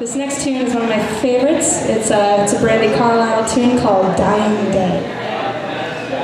This next tune is one of my favorites. It's a, it's a Brandi Carlile tune called Dying Day.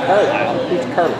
Carlile? Who's Carlile?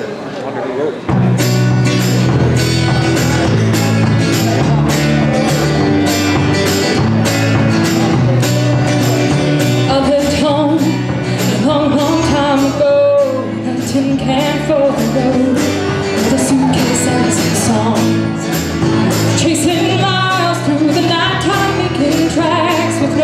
I wonder who wrote it.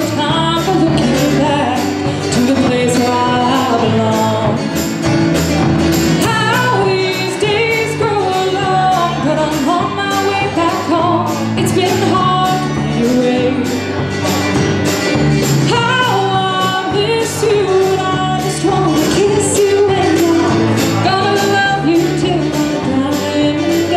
those times.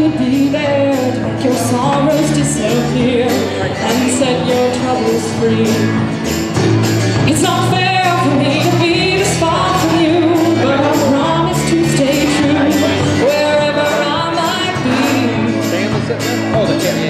Could be there to make your sorrows disappear and set your troubles free. It's not fair for me to be this far from you, but I promise to stay true wherever I might be.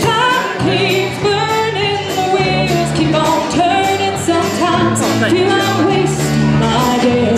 Time keeps burning, the wheels keep on turning. Sometimes I feel I'm wasting my day.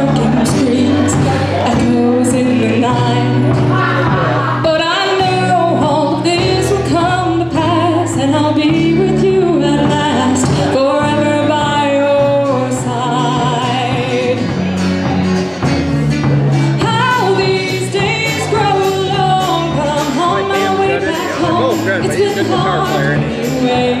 Home It's been hard anyway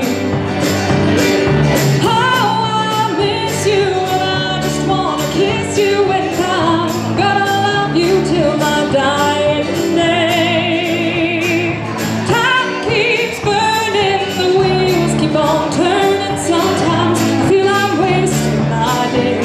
How oh, I miss you I just want to kiss you and cry. Go out of you till my dying day. Time keeps burning, the wheels keep on turning. Sometimes I feel I'm wasting my day.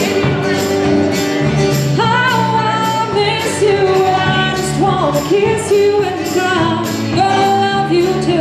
How oh, I miss you when I just wanna kiss you and cry. Gonna love you and cry. Go out of you till